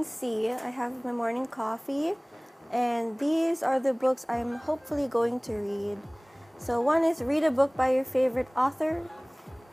can see, I have my morning coffee, and these are the books I'm hopefully going to read. So one is read a book by your favorite author,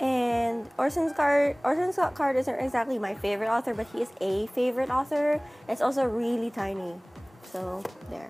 and Orson Scott, Orson Scott Card isn't exactly my favorite author, but he is a favorite author. It's also really tiny, so there.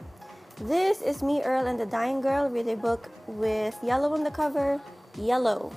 This is Me, Earl, and the Dying Girl. Read a book with yellow on the cover, yellow,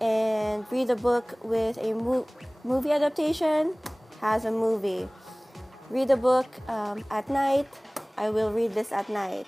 and read a book with a mo- movie adaptation, has a movie. Read a book um, at night. I will read this at night.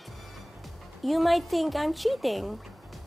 You might think I'm cheating.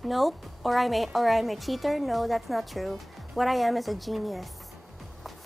Nope. Or I'm a or I'm a cheater. No, that's not true. What I am is a genius.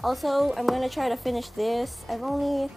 Also, I'm gonna try to finish this. I've only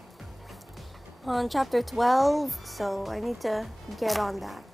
on chapter 12, so I need to get on that.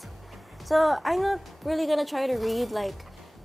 So I'm not really gonna try to read like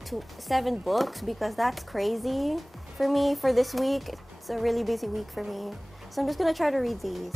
two, seven books because that's crazy for me for this week. It's a really busy week for me. So I'm just gonna try to read these.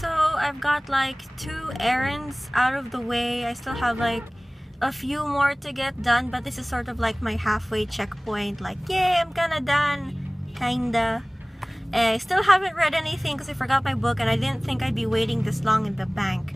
So I've got like two errands out of the way. I still have like a few more to get done, but this is sort of like my halfway checkpoint. Like, yay, I'm kinda done. Kinda. Eh, I still haven't read anything because I forgot my book and I didn't think I'd be waiting this long in the bank.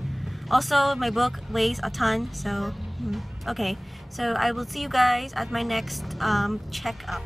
Also, my book weighs a ton, so hmm, okay. So I will see you guys at my next um, checkup.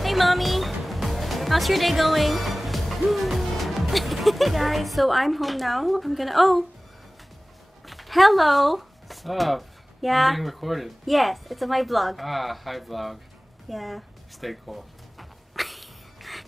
Hey, mommy. How's your day going? hey guys, so I'm home now. I'm gonna. Oh, hello. What's up? Yeah. I'm being recorded. Yes, it's on my vlog. Ah, hi vlog. Yeah. Stay cool.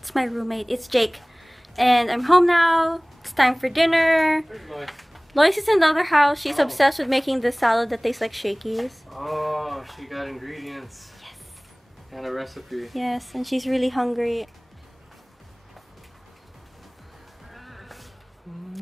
It's my roommate. It's Jake. And I'm home now. It's time for dinner. Lois? Lois is in the other house. She's Oh. obsessed with making this salad that tastes like Shakey's. Oh, she got ingredients. Yes. And a recipe. Yes, and she's really hungry.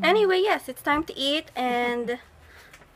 Anyway, yes, it's time to eat and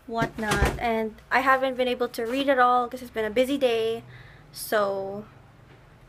whatnot. And I haven't been able to read at all because it's been a busy day. So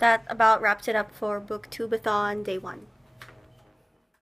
that about wraps it up for Booktube-A-thon day one.